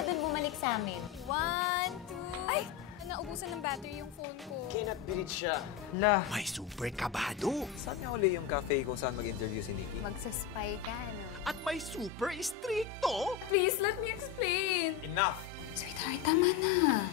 ka dun bumalik sa amin? One, two... Ay! Naubusan ng battery yung phone ko. Cannot be reached siya. La, May super kabado saan nga uli yung cafe kung saan mag-interview si Nikki? Magsaspy ka, no? at may super stricto. Please, let me explain. Enough! Sweetheart, tama na.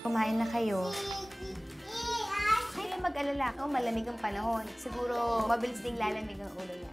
Kumain na kayo. Kaya mag-alala ka, malamig ang panahon. Siguro, mabilis ding lalamig ang ulo niya.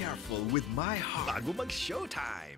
Careful with my heart bago mag-showtime.